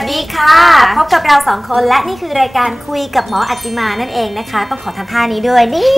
สวัสดีค่ะ พบกับเราสองคนและนี่คือรายการคุยกับหมออัจจิมานั่นเองนะคะ ต้องขอทำท่านี้ด้วยนี่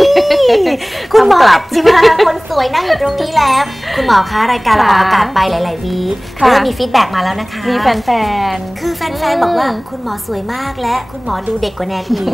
คุณหมอทำกลัอับจจิมาคนสวยนั่งอยู่ตรงนี้แล้ว คุณหมอคะรายการเราออกอากาศไปหลาย ๆ วีคค่ะก็มีฟีดแบ็กมาแล้วนะคะ มีแฟนคือแฟอืนมๆบอกว่าคุณหมอสวยมากและคุณหมอดูเด็กกว่าแนนอีก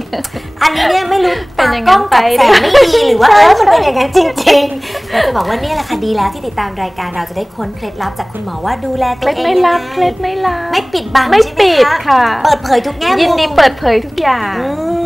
อันนี้เนี่ยไม่รู้เป็ตานอย่างกนั้ล้อนงกับไปแสงไม่ดีหรือว่าใช่เออมันเป็นอย่างนั้นจริงๆเราจะบอกว่าเนี่ยแหละค่ะดีแล้วที่ติดตามรายการเราจะได้ค้นเคล็ดลับจากคุณหมอว่าดูแลๆตัวเคล็ดเองไม่ลับยังงเคล็ดไม่ลับไม่ปิดบังไม่ใช่ไหมปิดคะค่ะ เปิดเผยทุกแง่มุมยินดีเปิดเผยทุกอย่างอืมอืม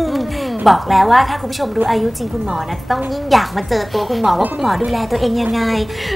บอกแล้วว่าถ้าคุณผู้ชมดูอายุจริงคุณหมอนะต้องยิ่งอยากมาเจอตัวคุณหมอว่าคุณหมอดูแลตัวเองยังไง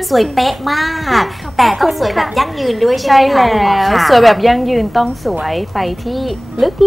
สวยเป๊ะมากขอบคุณแต่ต้องสวยค่ะแบบยั่งยืนด้วยใช่ใช่ไหมคะคุณหมอแล้วคะสวยแบบยั่งยืนต้องสวยไปที่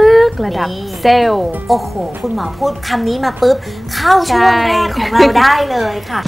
ลึกๆระดับนี่เซลล์โอ้โห คุณหมอพูดคำนี้มาปุ๊บ เข้าช่วงใช่แรกของเราได้เลยค่ะ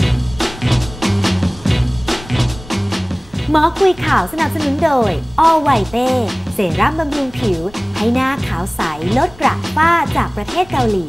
หมอคุยข่าวสนับสนุนโดยออไวเต้เซรั่มบำรุงผิว ให้หน้าขาวใสลดกระฝ้าจากประเทศเกาหลี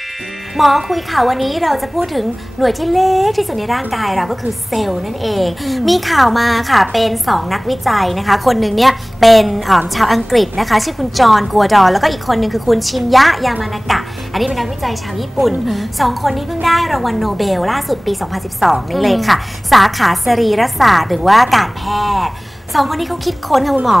หมอคุยข่าววันนี้เราจะพูดถึงหน่วยที่เล็กที่สุดในร่างกายเราก็คือเซลล์นั่นเองอืมมีข่าวมาค่ะเป็น 2 นักวิจัยนะคะ คนหนึ่งเนี่ยเป็นเอิ่มชาวอังกฤษนะคะ ชื่อคุณจอห์นกัวดอนแล้วก็อีกคนหนึ่งคือคุณชินยะยามานากะ อันนี้เป็นนักวิจัยชาวญี่ปุ่นอือหือสองคนนี้เพิ่งได้รางวัลโนเบลล่าสุดปี 2012 นี่เลยค่ะ สาขาสรีรศาสตร์ หรือว่าการแพทย์สองคนนี้เขาคิดค้นค่ะคุณหมอ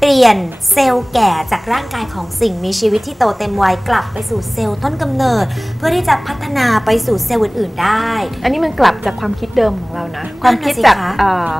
เปลี่ยนเซลล์แก่จากร่างกายของสิ่งมีชีวิตที่โตเต็มวัยกลับไปสู่เซลล์ต้นกำเนิด เพื่อที่จะพัฒนาไปสู่เซลล์อื่นๆได้ อันนี้มันกลับจากความคิดเดิมของเรานะ ความคิดสิจากคะเอ่อ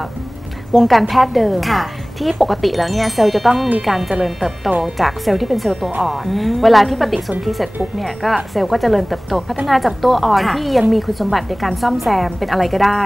วงการแพทย์เดิมค่ะ ที่ปกติแล้วเนี่ยเซลล์จะต้องมีการเจริญเติบโตจากเซลล์ที่เป็นเซลล์ตัวอ่อนอืมเวลาที่ปฏิสนธิเสร็จปุ๊บเนี่ยก็เซลล์ก็เจริญเติบโต พัฒนาจากตัวอ่อนค่ะที่ยังมีคุณสมบัติในการซ่อมแซมเป็นอะไรก็ได้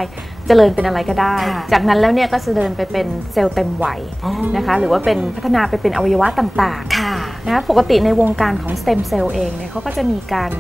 เจริญเป็นอะไรก็ได้ค่ะจากนั้นแล้วเนี่ยก็จะเดินไปเป็นเซลล์เต็มวัยอ๋อนะคะหรือว่าเป็นพัฒนาไปเป็นอวัยวะต่างค่ะๆนะปกติในวงการของสเต็มเซลล์เองเนี่ยเขาก็จะมีการ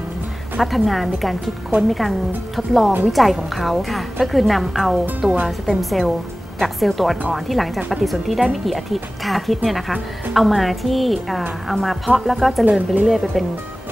พัฒนามีการคิดค้นมีการทดลองวิจัยของเขาค่ะก็คือนำเอาตัวสเต็มเซลล์ จากเซลล์ตัวอ่อนๆที่หลังจากปฏิสนธิได้ไม่กี่อาทิตย์ค่ะอาทิตย์เนี่ยนะคะเอามาที่เอ่อเอามาเพาะแล้วก็เจริญไปเรื่อยๆ ไปเป็น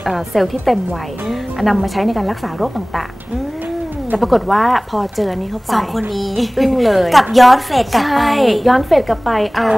เอ่อเซลล์ที่เต็มวัยอืมนำมาใช้ในการรักษาโรคต่างอืมๆแต่ปรากฏว่าพอเจออันนี้เข้าไปสองคนนี้อึ้งเลยกับย้อนเฟดกลับไปใช่ย้อนเฟดกลับไปเอา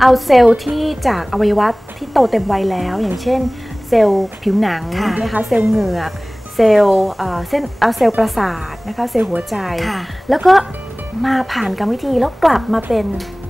เอาเซลล์ที่จากอวัยวะที่โตเต็มวัยแล้ว อย่างเช่น เซลล์ผิวหนังค่ะนะคะเซลล์เหงือกเซลล์เอ่อเส้นเอาเซลล์ประสาทนะคะเซลล์หัวใจค่ะแล้วก็ มาผ่านกรรมวิธีแล้วกลับมาเป็น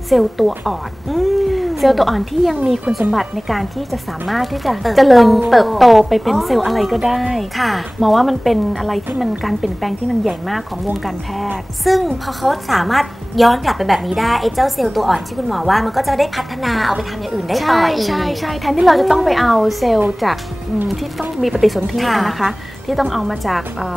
เซลล์ตัวอ่อนอืมเซลล์ตัวอ่อนที่ยังมีคุณสมบัติในการที่จะสามารถที่จะเติบโตเจริญเติบโตไปเป็นอ๋อเซลล์อะไรก็ได้ค่ะมองว่ามันเป็นอะไรที่มันการเปลี่ยนแปลงที่มันใหญ่มากของวงการแพทย์ ซึ่งพอเขาสามารถย้อนกลับไปแบบนี้ได้ไอ้เจ้าเซลล์ตัวอ่อนที่คุณหมอว่ามันก็จะได้พัฒนาเอาไปทำอย่างอื่นได้ต่ใช่ออีกใช่ใช่แทนที่เราจะต้องไปเอาเซลล์จากอืมที่ต้องมีปฏิสนธิค่ะนะคะ ที่ต้องเอามาจากเอ่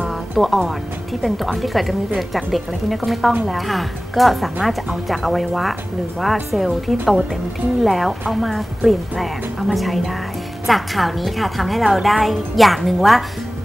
อตัวอ่อนที่เป็นตัวอ่อนที่เกิดจากมีจากเด็กอะไรพวกนี้ก็ไม่ต้องแล้วค่ะก็สามารถจะเอาจากอวัยวะ หรือว่าเซลล์ที่โตเต็มที่แล้วเอามาเปลี่ยนแปลงเอามาใช้ได้ จากข่าวนี้ค่ะทำให้เราได้อย่างหนึ่งว่า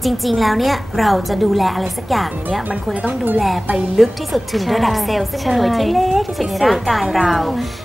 จริง ๆ แล้วเนี่ยเราจะดูแลอะไรสักอย่างหนึ่งเนี่ยมันควรจะต้องดูแลไปลึกที่สุดถึงใช่ระดับเซลล์ซึ่งเป็นใช่หน่วยที่เล็กที่สุดในที่สุดร่างกายเรา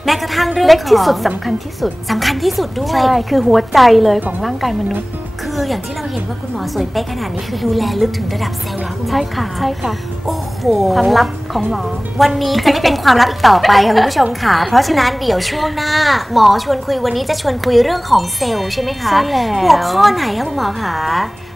แม้กระทั่งเรื่องเล็กที่ของสุดสำคัญที่สุดสำคัญที่สุดด้วยใช่คือหัวใจเลยของร่างกายมนุษย์ คืออย่างที่เราเห็นว่าคุณหมอสวยเป๊ะขนาดนี้คือดูแลลึกถึงระดับเซลล์แล้วคุณหมอใช่ค่ะใช่ค่ะโอ้โหความลับของหมอ วันนี้จะไม่เป็นความลับอีกต่อไปค่ะคุณผู้ชมค่ะ เพราะฉะนั้นเดี๋ยวช่วงหน้า หมอชวนคุยวันนี้จะชวนคุยเรื่องของเซลล์ใช่ไหมคะใช่แล้วหัวข้อไหนคะคุณหมอคะ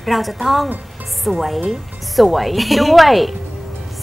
เราจะต้องสวยสวยด้วย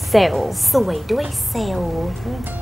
เซลล์สวยด้วยเซลล์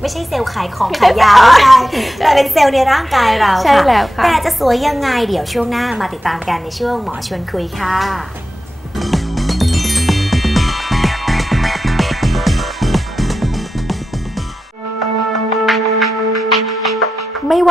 ไม่ใใช่เซลล์ขายของขายยาไม่ใช่แต่เป็นเซลล์ในร่างกายเราใช่ค่ะแล้วค่ะแต่จะสวยยังไงเดี๋ยวช่วงหน้ามาติดตามกันในช่วงหมอชวนคุยค่ะ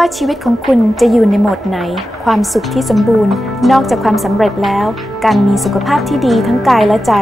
ว่าชีวิตของคุณจะอยู่ในโหมดไหน ความสุขที่สมบูรณ์ นอกจากความสำเร็จแล้ว การมีสุขภาพที่ดีทั้งกายและใจ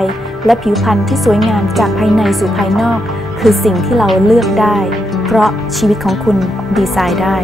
และผิวพรรณที่สวยงามจากภายในสู่ภายนอก คือสิ่งที่เราเลือกได้ เพราะชีวิตของคุณดีไซน์ได้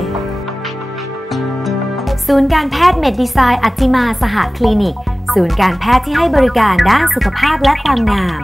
ศูนย์การแพทย์เมดดีไซน์อัจจิมาสหคลินิก ศูนย์การแพทย์ที่ให้บริการด้านสุขภาพและความงาม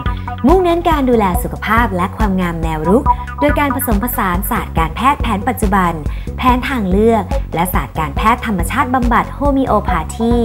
มุ่งเน้นการดูแลสุขภาพและความงามแนวรุก โดยการผสมผสานศาสตร์การแพทย์แผนปัจจุบัน แผนทางเลือก และศาสตร์การแพทย์ธรรมชาติบำบัดโฮมิโอพาธี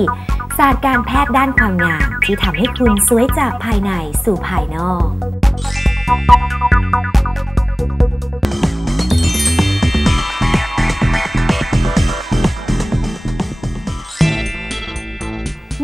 ศาสตร์การแพทย์ด้านความงาม ที่ทำให้คุณสวยจากภายในสู่ภายนอก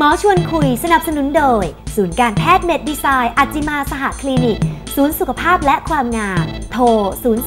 หมอชวนคุยสนับสนุนโดย ศูนย์การแพทย์เมดดีไซน์อัจจิมาสหคลินิก ศูนย์สุขภาพและความงาม โทร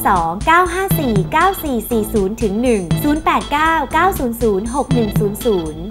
02 954 9440ถึง1 089 900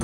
6100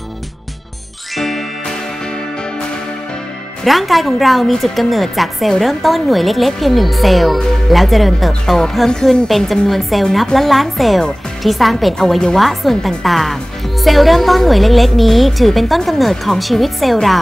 ร่างกายของเรามีจุดกำเนิดจากเซลล์เริ่มต้นหน่วยเล็กๆเพียงหนึ่งเซลล์ แล้วเจริญเติบโตเพิ่มขึ้นเป็นจำนวนเซลล์นับล้านล้านเซลล์ ที่สร้างเป็นอวัยวะส่วนต่างๆ เซลล์เริ่มต้นหน่วยเล็กๆ นี้ ถือเป็นต้นกำเนิดของชีวิตเซลล์เรา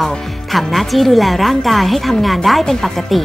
ทำหน้าที่ดูแลร่างกายให้ทำงานได้เป็นปกติ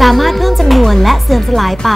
สามารถเพิ่มจำนวนและเสื่อมสลายไป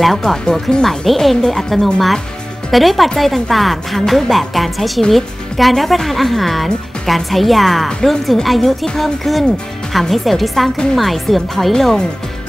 แล้วก่อตัวขึ้นใหม่ได้เองโดยอัตโนมัติ แต่ด้วยปัจจัยต่างๆ ทั้งรูปแบบการใช้ชีวิต การรับประทานอาหาร การใช้ยารวมถึงอายุที่เพิ่มขึ้น ทำให้เซลล์ที่สร้างขึ้นใหม่เสื่อมถอยลง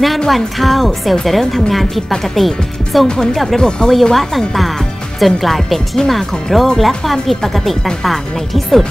นานวันเข้าเซลล์จะเริ่มทำงานผิดปกติ ส่งผลกับระบบอวัยวะต่างๆ จนกลายเป็นที่มาของโรคและความผิดปกติต่างๆ ในที่สุด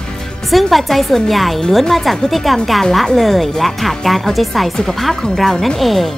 ซึ่งปัจจัยส่วนใหญ่ล้วนมาจากพฤติกรรมการละเลย และขาดการเอาใจใส่สุขภาพของเรานั่นเอง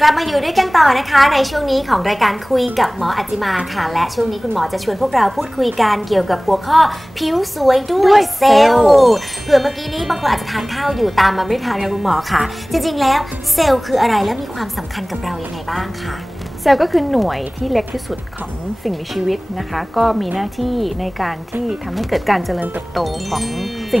กลับมาอยู่ด้วยกันต่อนะคะ ในช่วงนี้ของรายการคุยกับหมออัจจิมาค่ะ และช่วงนี้คุณหมอจะชวนพวกเราพูดคุยกันเกี่ยวกับหัวข้อผิวสวยด้วด้วยยเซเซลลล์ล์เผื่อเมื่อกี้นี้บางคนอาจจะทานข้าวอยู่ตามมาไม่ทานนะคุณหมอค่ะ จริง ๆ แล้วเซลล์คืออะไรและมีความสำคัญกับเรายังไงบ้างคะเซลล์ก็คือหน่วยที่เล็กที่สุดของสิ่งมีชีวิตนะคะ ก็มีหน้าที่ในการที่ทำให้เกิดการเจริญเติบโตของสิ่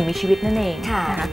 งมีชีวิตนั่นเองค่ะนะคะ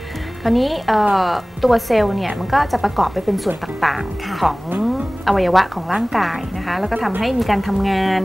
คราวนี้เอ่อตัวเซลล์เนี่ยมันก็จะประกอบไปเป็นส่วนต่างค่ะๆของอวัยวะของร่างกายนะคะ แล้วก็ทำให้มีการทำงาน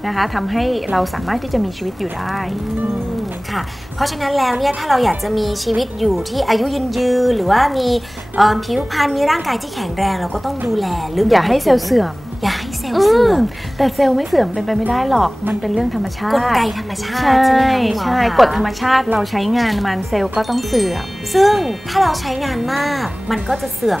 นะคะทำให้เราสามารถที่จะมีชีวิตอยู่ได้อืมค่ะ เพราะฉะนั้นแล้วเนี่ยถ้าเราอยากจะมีชีวิตอยู่ที่อายุยืนยืนหรือว่ามีเอ่อผิวพรรณมีร่างกายที่แข็งแรง เราก็ต้องดูแลลึกอย่าให้เซลล์เสื่อม อย่าให้เซลล์เสื่อมแต่เซลล์ไม่เสื่อมเป็นไปไม่ได้หรอกมันเป็นเรื่องธรรมชาติกลไกธรรมชาใช่ติใช่ไหมคะคุณหมอใช่คะกฎธรรมชาติเราใช้งานมันเซลล์ก็ต้องเสื่อม ซึ่งถ้าเราใช้งานมากมันก็จะเสื่อม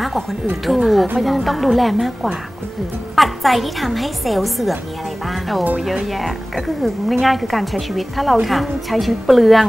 มากกว่าคนอื่นด้วยถูนกเพราะฉะนั้นต้องดูแลมากกว่าคนอื่น ปัจจัยที่ทำให้เซลล์เสื่อมมีอะไรบ้างโอ้เยอะแยะ ก็คือง่ายๆคือการใช้ชีวิตถ้าเราค่ะยิ่งใช้ชีวิตเปลือง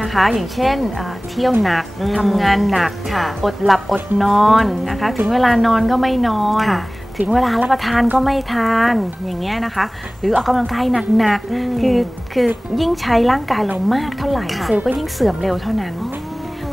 นะคะ อย่างเช่นเอ่อเที่ยวหนักอืมทำงานหนักค่ะอดหลับอดนอนนะคะ ถึงเวลานอนก็ไม่นอนค่ะ ถึงเวลารับประทานก็ไม่ทานอย่างเงี้ยนะคะ หรือออกกำลังกายหนักอืมๆคือคือยิ่งใช้ร่างกายเรามากเท่าไหร่ค่ะเซลล์ก็ยิ่งเสื่อมเร็วเท่านั้นอ๋อ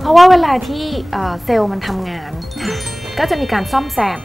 เพราะว่าเวลาที่เอ่อเซลล์มันทำงานค่ะก็จะมีการซ่อมแซม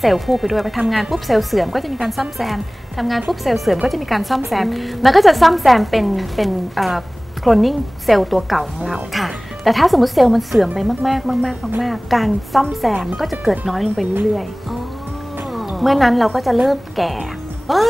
เซลล์คู่ไปด้วยไปทำงานปุ๊บเซลล์เสื่อมก็จะมีการซ่อมแซมทำงานปุ๊บเซลล์เสื่อมก็จะมีการซ่อมแซมมันก็จะซ่อมแซมเป็นเป็นโคลนนิ่งเซลล์ตัวเก่าของเราค่ะแต่ถ้าสมมติเซลล์มันเสื่อมไปมากๆ มาก ๆ มาก ๆ การซ่อมแซมมันก็จะเกิดน้อยลงไปเรื่อยอ๋อๆ เมื่อนั้นเราก็จะเริ่มแก่เอ้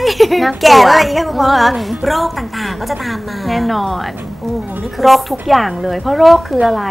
ยน่ากลัวแก่แล้วอะไรอย่างเงี้ยคุณหมอเหรออืมโรคต่างๆก็จะตามมาแน่นอนโอ้นี่คือโรคทุกอย่างเลย เพราะโรคคืออะไร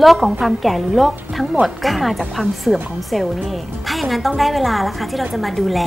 โรคของความแก่หรือโรคทั้งหมดก็ค่ะมาจากความเสื่อมของเซลล์นี่เอง ถ้าอย่างนั้นต้องได้เวลาแล้วค่ะที่เราจะมาดูแล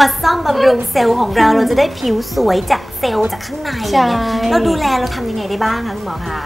มาซ่อมบำรุงเซลล์ของเราเราจะได้ผิวสวยจากเซลล์จากข้างในอย่างเงี้ยใช่เราดูแลเราทำยังไงได้บ้างคะคุณหมอคะ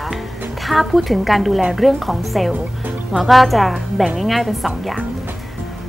ถ้าพูดถึงการดูแลเรื่องของเซลล์หมอก็จะแบ่งง่าย ๆเป็น 2 อย่าง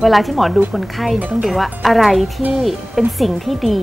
เวลาที่หมอดูคนไข้เนี่ยต้องดูว่าอะไรที่เป็นสิ่งที่ดี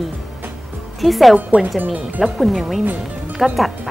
ที่เซลล์ควรจะมี แล้วคุณยังไม่มี ก็จัดไป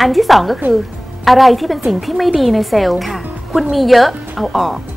อันที่2ก็คืออะไรที่เป็นสิ่งที่ไม่ดีในเซลล์ค่ะคุณมีเยอะเอาออกอ๋อ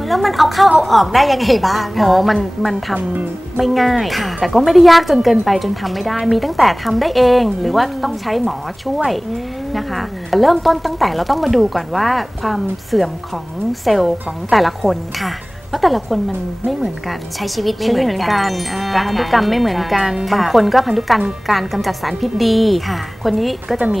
แล้วมันเอาเข้าเอาออกได้ยังไงบ้างหมคะอมันมันทำไม่ง่ายค่ะแต่ก็ไม่ได้ยากจนเกินไปจนทำไม่ได้ มีตั้งแต่ทำได้เอง หรือว่าอืมต้องใช้หมอช่วยอืมนะคะ เริ่มต้นตั้งแต่เราต้องมาดูก่อนว่าความเสื่อมของเซลล์ของแต่ละคนค่ะเพราะแต่ละคนมันไม่เหมือนกันใช้ชีวิตไม่ใช่เหมือนกันอ่าร่างกายพันธุกรรมไม่เหมือนกันค่ะบางคนก็พันธุกรรมการกำจัดสารพิษดีค่ะคนนี้ก็จะมี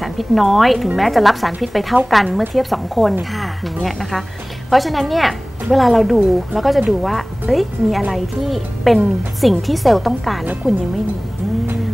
สารพิษน้อย ถึงแม้จะรับสารพิษไปเท่ากันเมื่อเทียบ 2 คนค่ะอย่างเงี้ยนะคะ เพราะฉะนั้นเนี่ยเวลาเราดูเราก็จะดูว่า เอ้ยมีอะไรที่เป็นสิ่งที่เซลล์ต้องการแล้วคุณยังไม่มี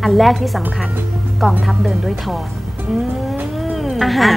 อันแรกที่สำคัญกองทัพเดินด้วยท้องอืมอาหาร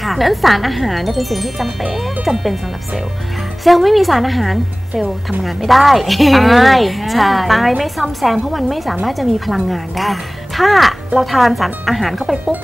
ค่ะนั้นสารอาหารเนี่ยเป็นสิ่งที่จำเป็นจำเป็นสำหรับเซลล์ค่ะเซลล์ไม่มีสารอาหารเซลล์ทำงานไม่ได้ตายใช่ตายไม่ซ่อมแซมเพราะมันไม่สามารถจะมีพลังงานได้ค่ะถ้าเราทานสารอาหารเข้าไปปุ๊บ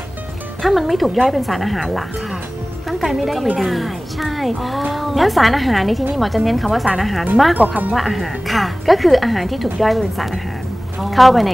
ถ้ามันไม่ถูกย่อยเป็นสารอาหารล่ะค่ะร่างกายไม่ได้ก็อไม่ยู่ดีได้ ใช่อ๋องั้นสารอาหารในที่นี่หมอจะเน้นคำว่าสารอาหารมากกว่าคำว่าอาหารค่ะ ก็คืออาหารที่ถูกย่อยไปเป็นสารอาหาร เข้าไปใน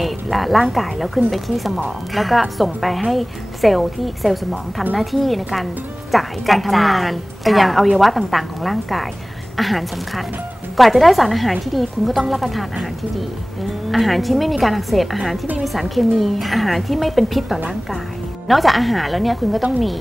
ร่างกายแล้วขึ้นไปที่สมอง แล้วก็ส่งไปให้เซลล์ที่เซลล์สมองทำหน้าที่ในการจ่ายการทำงานไปค่ะยังอวัยวะต่างๆ ของร่างกายอาหารสำคัญ กว่าจะได้สารอาหารที่ดี คุณก็ต้องรับประทานอาหารที่ดีมอาหารที่ไม่มีการอักเสบอาหารที่ไม่มีสารเคมีค่ะอาหารที่ไม่เป็นพิษต่อร่างกาย นอกจากอาหารแล้วเนี่ยคุณก็ต้องมี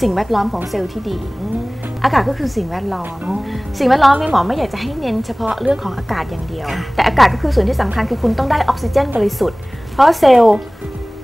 สิ่งแวดล้อมของเซลล์ที่ดีอืมอากาศก็คือสิ่งแวดล้อมอ๋อสิ่งแวดล้อมเนี่ยหมอไม่อยากจะให้เน้นเฉพาะเรื่องของอากาศอย่างเดียวค่ะแต่อากาศก็คือส่วนที่สำคัญคือคุณต้องได้ออกซิเจนบริสุทธิ์ เพราะเซลล์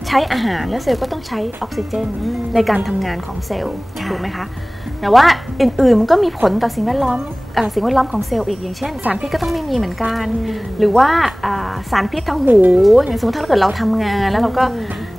ใช้อาหารแล้วเซลล์ก็ต้องใช้ออกซิเจนอืมในการทำงานของเซลล์ค่ะถูกไหมคะแต่ว่าอื่นๆมันก็มีผลต่อสิ่งแวดล้อมเอ่อสิ่งแวดล้อมของเซลล์อีกอย่างเช่น สารพิษก็ต้องไม่มีเหมือนกัน หรือว่าอ่าสารพิษทางหูอย่างสมมติถ้าเกิดเราทำงานแล้วเราก็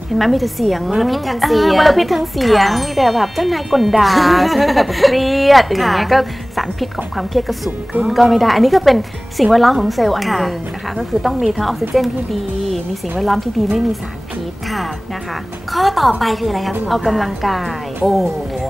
เห็นไหมมีแต่เสียงมลพิษทางเสียงอ่มลพิษทางเสียงค่ะมีแต่แบบเจ้านายกลด่าฉันก็แบบเครียดอย่างเงี้ยค่ะก็สารพิษของความเครียดก็สูงขึ้นอ๋อก็ไม่ได้ อันนี้ก็เป็นสิ่งแวดล้อมของเซลล์อันค่ะหนึ่งนะคะก็คือต้องมีทั้งออกซิเจนที่ดี มีสิ่งแวดล้อมที่ดีไม่มีสารพิษค่ะนะคะ ข้อต่อไปคืออะไรคะคุณหมอออกกำลังกาย โอ้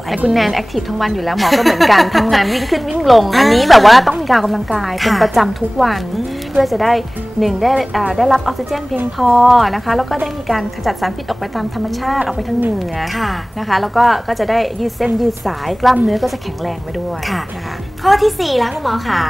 แต่คุณแนนแอคทีฟทั้งวันอยู่แล้วหมอก็เหมือนกันทำงานวิ่งขึ้นวิ่งลงอ่าอันนี้แบบว่าต้องมีการออกกำลังกายเป็นค่ะประจำทุกวันอืมเพื่อจะได้หนึ่งได้อ่าได้รับออกซิเจนเพียงพอนะคะ แล้วก็ได้มีการขจัดสารพิษออกไปตามธรรมชาติออกไปทางเหงื่อค่ะนะคะ แล้วก็ก็จะได้ยืดเส้นยืดสายกล้ามเนื้อก็จะแข็งแรงไปด้วยค่ะนะคะ ข้อที่สี่แล้วคุณหมอขา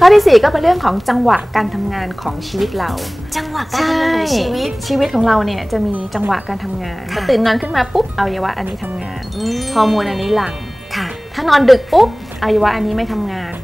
ข้อที่ 4 ก็เป็นเรื่องของจังหวะการทำงานของชีวิตเรา จังหวะการทำงานของชีวิตชีวิตของเราเนี่ยจะมีจังหวะการทำงานค่ะพอตื่นนอนขึ้นมาปุ๊บอวัยวะอันนี้ทำงานมฮอร์โมนอันนี้หลั่งค่ะ ถ้านอนดึกปุ๊บอวัยวะอันนี้ไม่ทำงาน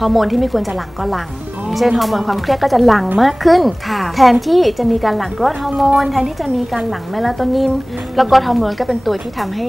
ฮอร์โมนที่ไม่ควรจะหลั่งก็หลั่งอ๋อออย่างเช่นฮอร์โมนความเครียดก็จะหลั่งมากขึ้นค่ะแทนที่จะมีการหลั่งกรดฮอร์โมนแทนที่จะมีการหลั่งเมลาโทนินอืมแล้วกรดฮอร์โมนก็เป็นตัวที่ทำให้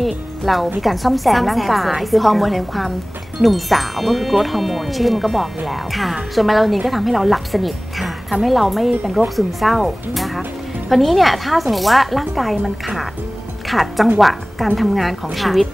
เรามีการซ่อมแซซ่อมมแซมร่างกาส่วนยที่คือเสื่อมฮอร์โมนแห่งความ หนุ่มสาวอืมก็คือกรดฮอร์โมนชื่อมันก็บอกอยู่แล้วค่ะส่วนเมลาโทนินก็ทำให้เราหลับสนิทค่ะทำให้เราไม่เป็นโรคซึมเศร้านะคะคราวนี้เนี่ยถ้าสมมติว่าร่างกายมันขาดขาดจังหวะการทำงานของค่ะชีวิต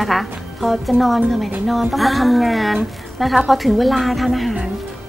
นะคะพอจะนอนก็ไม่ได้นอนต้องมาอ่าทำงานนะคะพอถึงเวลาทานอาหาร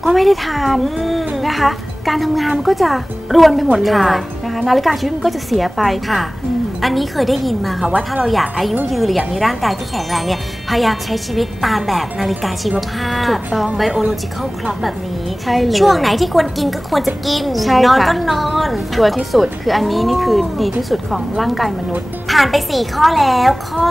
ก็ไม่ได้ทานอืมนะคะ การทำงานมันก็จะรวนไปหมดเลยค่ะนะคะนาฬิกาชีวิตมันก็จะเสียไปค่ะอืมอันนี้เคยได้ยินมาค่ะว่าถ้าเราอยากอายุยืนหรืออยากมีร่างกายที่แข็งแรงเนี่ยพยายามใช้ชีวิตตามแบบนาฬิกาชีวภาถูพกต้อง biological clock แบบนี้ใช่เลยช่วงไหนที่ควรกินก็ควรจะกินใช่นอนค่ะก็นอนตัวที่สุดคืออันนี้นี่คือดีที่สุดของร่างกายมนุษย์ ผ่านไป 4 ข้อแล้ว ข้อ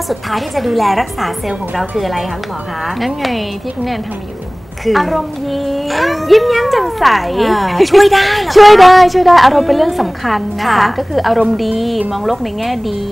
สุดท้ายที่จะดูแลรักษาเซลล์ของเราคืออะไรคะคุณหมอคะนั่นไงที่คุณแนนทำอยู่ คืออารมณ์ยิ้มยิ้มแย้มแจ่มใสอ่าช่วยได้เหรอคะช่วยได้ช่วยได้อารมณ์เป็นเรื่องสำคัญนะคะค่ะก็คืออารมณ์ดีมองโลกในแง่ดี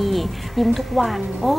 ยิ้มทุกวัน โอ้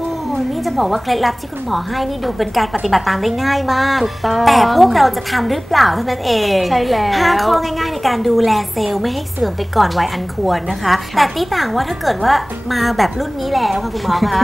นี่จะบอกว่าเคล็ดลับที่คุณหมอให้นี่ดูเป็นการปฏิบัติตามได้ง่ายมากถูกต้องแต่พวกเราจะทำหรือเปล่าเท่านั้นเองใช่แล้วห้าข้อง่าย ๆ ในการดูแลเซลล์ไม่ให้เสื่อมไปก่อนวัยอันควรนะคะค่ะแต่ที่ต่างว่าถ้าเกิดว่ามาแบบรุ่นนี้แล้วค่ะคุณหมอคะ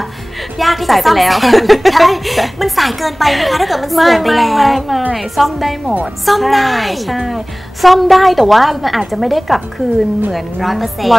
ยากที่สาจะยไปซ่อมแล้วแซมใช่มันสายเกินไปไหมคะถ้าเกิดมันไม่เสื่อมไปไม่แล้วไม่ไม่ซ่อมได้หมดซ่อมได้ใช่ใช่ซ่อมได้แต่ว่ามันอาจจะไม่ได้กลับคืนเหมือน100%ร้อ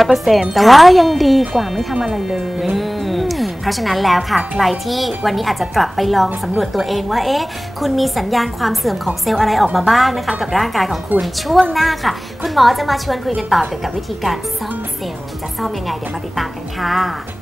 ยเปอร์เซ็นต์แต่ค่ะว่ายังดีกว่าไม่ทำอะไรเลยอืมอืมเพราะฉะนั้นแล้วค่ะ ใครที่วันนี้อาจจะกลับไปลองสำรวจตัวเองว่าเอ๊ะคุณมีสัญญาณความเสื่อมของเซลล์อะไรออกมาบ้างนะคะ กับร่างกายของคุณช่วงหน้าค่ะ คุณหมอจะมาชวนคุยกันต่อเกี่ยวกับวิธีการซ่อมเซลล์จะซ่อมยังไงเดี๋ยวมาติดตามกันค่ะ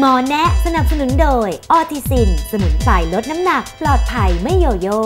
หมอแนะสนับสนุนโดยออทิซิน สมุนไพรลดน้ำหนัก ปลอดภัยไม่โยโย่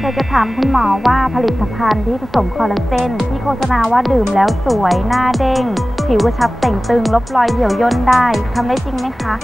อยากจะถามคุณหมอว่าผลิตภัณฑ์ที่ผสมคอลลาเจนที่โฆษณาว่าดื่มแล้วสวย หน้าเด้ง ผิวกระชับเต่งตึง ลบรอยเหี่ยวย่นได้ทำได้จริงไหมคะ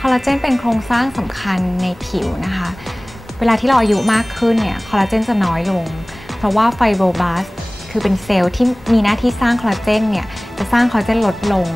คอลลาเจนเป็นโครงสร้างสำคัญในผิวนะคะ เวลาที่เราอายุมากขึ้นเนี่ยคอลลาเจนจะน้อยลง เพราะว่าไฟโบรบลาสต์คือเป็นเซลล์ที่มีหน้าที่สร้างคอลลาเจนเนี่ยจะสร้างคอลลาเจนลดลง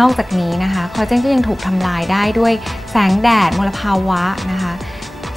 นอกจากนี้นะคะคอลลาเจนก็ยังถูกทำลายได้ด้วยแสงแดดมลภาวะนะคะ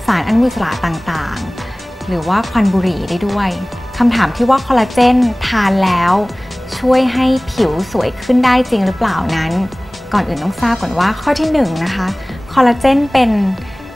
สารอนุมูลอิสระต่างๆ หรือว่าควันบุหรี่ได้ด้วยคำถามที่ว่าคอลลาเจนทานแล้วช่วยให้ผิวสวยขึ้นได้จริงหรือเปล่านั้น ก่อนอื่นต้องทราบก่อนว่าข้อที่หนึ่งนะคะคอลลาเจนเป็น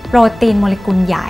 โปรตีนโมเลกุลใหญ่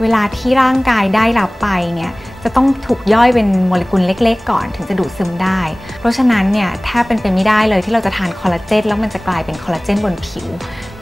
เวลาที่ร่างกายได้รับไปเนี่ย จะต้องถูกย่อยเป็นโมเลกุลเล็ก ๆ ก่อนถึงจะดูดซึมได้ เพราะฉะนั้นเนี่ยแทบเป็นไปไม่ได้เลยที่เราจะทานคอลลาเจนแล้วมันจะกลายเป็นคอลลาเจนบนผิว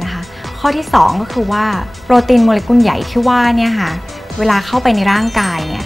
นะคะ ข้อที่ 2 ก็คือว่าโปรตีนโมเลกุลใหญ่ที่ว่าเนี่ยค่ะเวลาเข้าไปในร่างกายเนี่ย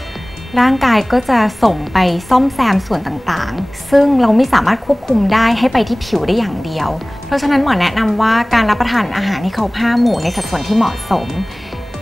ร่างกายก็จะส่งไปซ่อมแซมส่วนต่างๆ ซึ่งเราไม่สามารถควบคุมได้ให้ไปที่ผิวได้อย่างเดียว เพราะฉะนั้นหมอแนะนำว่าการรับประทานอาหารที่ครบห้าหมู่ในสัดส่วนที่เหมาะสม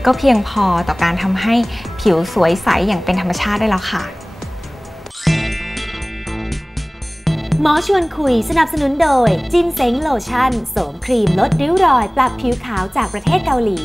ก็เพียงพอต่อการทำให้ผิวสวยใสอย่างเป็นธรรมชาติได้แล้วค่ะ หมอชวนคุยสนับสนุนโดยจินเซ็งโลชั่น โสมครีมลดริ้วรอย ปรับผิวขาวจากประเทศเกาหลี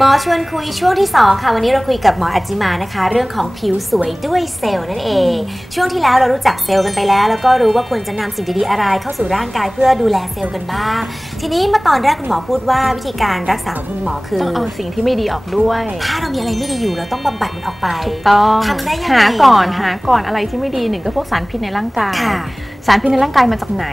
หมอชวนคุยช่วงที่ 2 ค่ะ วันนี้เราคุยกับหมออัจจิมานะคะ เรื่องของผิวสวยด้วยเซลล์นั่นเอง ช่วงที่แล้วเรารู้จักเซลล์กันไปแล้ว แล้วก็รู้ว่าควรจะนำสิ่งดีๆอะไรเข้าสู่ร่างกายเพื่อดูแลเซลล์กันบ้าง ทีนี้เมื่อตอนแรกคุณหมอพูดว่าวิธีการรักษาของคุณหมอคือต้องเอาสิ่งที่ไม่ดีออกด้วย ถ้าเรามีอะไรไม่ดีอยู่เราต้องบำบัดมันออกไปถูกต้องทำได้ยังไงหาก่อนคะหาก่อนอะไรที่ไม่ดีหนึ่งก็พวกสารพิษในร่างกายค่ะ สารพิษในร่างกายมาจากไหน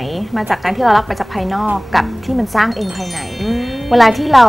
มาจากการที่เรารับมาจากภายนอกกับที่มันสร้างเองภายในอืมเวลาที่เรา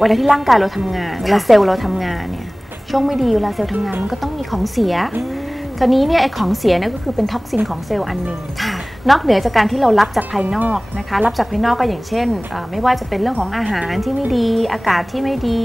เวลาที่ร่างกายเราทำงานค่ะเวลาเซลล์เราทำงานเนี่ยช่วงไม่ดีเวลาเซลล์ทำงานมันก็ต้องมีของเสียอืมคราวนี้เนี่ยไอ้ของเสียเนี่ยก็คือเป็นท็อกซินของเซลล์อันหนึ่งค่ะนอกเหนือจากการที่เรารับจากภายนอกนะคะ รับจากภายนอกก็อย่างเช่นเอ่อไม่ว่าจะเป็นเรื่องของอาหารที่ไม่ดี อากาศที่ไม่ดี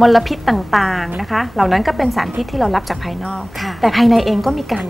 มลพิษต่างๆนะคะ เหล่านั้นก็เป็นสารพิษที่เรารับจากภายนอกค่ะแต่ภายในเองก็มีการ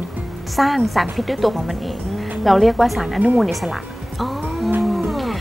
สร้างสารพิษด้วยตัวของมันเอง เราเรียกว่าสารอนุมูลอิสระอ๋อ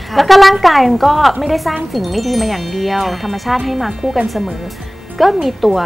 ค่ะแล้วก็ร่างกายมันก็ไม่ได้สร้างสิ่งไม่ดีมาอย่างเดียวค่ะธรรมชาติให้มาคู่กันเสมอ ก็มีตัว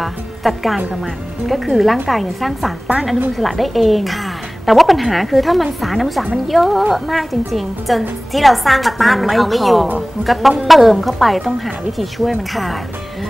จัดการกับมันอืมก็คือร่างกายเนี่ยสร้างสารต้านอนุมูลอิสระได้เองค่ะแต่ว่าปัญหาคือถ้ามันสารอนุมูลอิสระมันเยอะมากจริงจนที่เราสร้างมาๆต้านมันเอาไม่อยู่พมันก็ต้องเติมเข้าไปต้องหาวิธีช่วยมันเข้าค่ะไป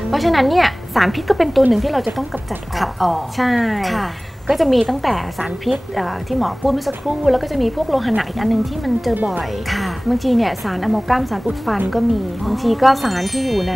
เพราะฉะนั้นเนี่ยสารพิษก็เป็นตัวหนึ่งที่เราจะต้องกำจัดอขัอบกออกใช่ค่ะ ก็จะมีตั้งแต่สารพิษเอ่อที่หมอพูดเมื่อสักครู่ แล้วก็จะมีพวกโลหะหนักอีกอันหนึงที่มันเจอบ่อยค่ะบางทีเนี่ยสารอะโมกัมสารอุดฟันก็มีอ๋อบางทีก็สารที่อยู่ใน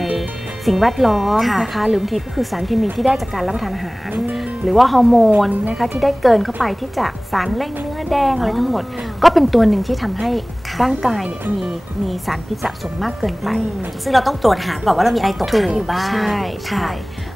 สิ่งแวดล้อมค่ะนะคะหรือบางทีก็คือสารเคมีที่ได้จากการรับประทานอาหาร หรือว่าฮอร์โมนนะคะที่ได้เกินเข้าไปที่จากสารเร่งเนื้อแดงอะไรทั้งหมด ก็เป็นตัวหนึ่งที่ทำให้ค่ะร่างกายเนี่ยมีมีสารพิษสะสมมากเกินไปอืมซึ่งเราต้องตรวจหาก่อนว่าเรามีอะไรตกค้างอยู่บ้างใช่ใช่ค่ะ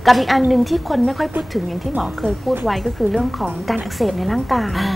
กับอีกอันหนึ่งที่คนไม่ค่อยพูดถึงอย่างที่หมอเคยพูดไว้ก็คือเรื่องของการอักเสบในร่างกายอ่า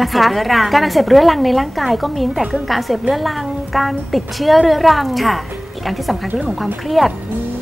นะคะอักเสบเรื้อรังการอักเสบเรื้อรังในร่างกายก็มีตั้งแต่เรื่องการอักเสบเรื้อรัง การติดเชื้อเรื้อรังค่ะอีกอันที่สำคัญคือเรื่องของความเครียด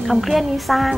ความเครียดนี้สร้าง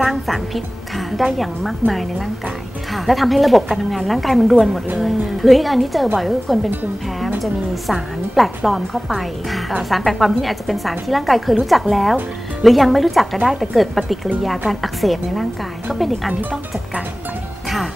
สร้างสารพิษค่ะได้อย่างมากมายในร่างกายค่ะและทำให้ระบบการทำงานร่างกายมันรวนหมดเลยอืมหรืออีกอันที่เจอบ่อยก็คือคนเป็นภูมิแพ้มันจะมีสารแปลกปลอมเข้าไปค่ะเอ่อสารแปลกปลอมที่นี่อาจจะเป็นสารที่ร่างกายเคยรู้จักแล้วหรือยังไม่รู้จักก็ได้แต่เกิดปฏิกิริยาการอักเสบในร่างกาย ก็เป็นอีกอันที่ต้องจัดการออกไปค่ะ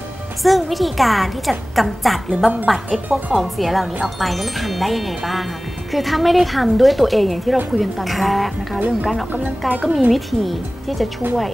ซึ่งวิธีการที่จะกำจัดหรือบำบัดไอ้พวกของเสียเหล่านี้ออกไปนั้นมันทำได้ยังไงบ้างคะคือถ้าไม่ได้ทำด้วยตัวเองอย่างที่เราคุยกันตอนค่ะแรกนะคะ เรื่องของการออกกำลังกายก็มีวิธีที่จะช่วย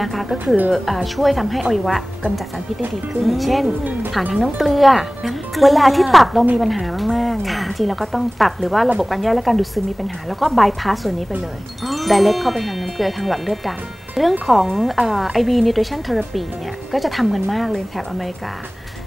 นะคะ ก็คือเออช่วยทำให้อวัยวะ กำจัดสารพิษได้ดีขึ้นอย่างเช่น ผ่านทางน้ำเกลือน้ำเกลือ เวลาที่ตับเรามีปัญหามากๆเนี่ยค่ะบางทีเราก็ต้องตับหรือว่าระบบการย่อยและการดูดซึมมีปัญหา แล้วก็บายพาสส่วนนี้ไปเลยอ๋อ direct เข้าไปทางน้ำเกลือทางหลอดเลือดดำเรื่องของเอ่อ IV nutrition therapy เนี่ยก็จะทำกันมากเลยแถบอเมริกา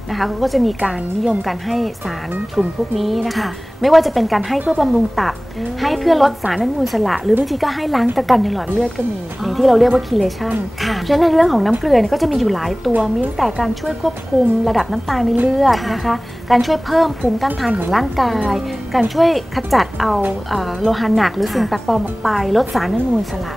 นะคะเขาก็จะมีการนิยมการให้สารกลุ่มพวกนี้นะคะค่ะไม่ว่าจะเป็นการให้เพื่อบำรุงตับมให้เพื่อลดสารอนุมูลอิสระหรือบางทีก็ให้ล้างตะกันในหลอดเลือดก็มีอ๋อออย่างที่เราเรียกว่า chelation ค่ะเพราะฉะนั้นในเรื่องของน้ำเกลือเนี่ยก็จะมีอยู่หลายตัว มีตั้งแต่การช่วยควบคุมระดับน้ำตาลในเลือดค่ะนะคะ การช่วยเพิ่มภูมิต้านทานของร่างกาย การช่วยขจัดเอาเอ่อโลหะหนัก หรือค่ะสิ่งแปลกปลอมออกไป ลดสารอนุมูลอิสระ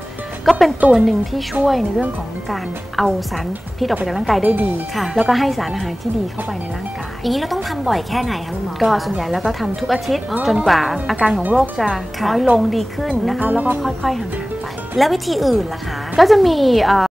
ก็เป็นตัวหนึ่งที่ช่วยในเรื่องของการเอาสารพิษออกไปจากร่างกายได้ดี ค่ะ แล้วก็ให้สารอาหารที่ดีเข้าไปในร่างกาย อย่างนี้เราต้องทำบ่อยแค่ไหนคะคุณหมอ ก็ส่วนใหญ่แล้วก็ทำทุกอาทิตย์ อ๋อจนกว่าอาการของโรคจะค่ะ น้อยลงดีขึ้นนะคะอืมแล้วก็ค่อยๆห่างๆไป แล้ววิธีอื่นล่ะคะ ก็จะมีเอ่อ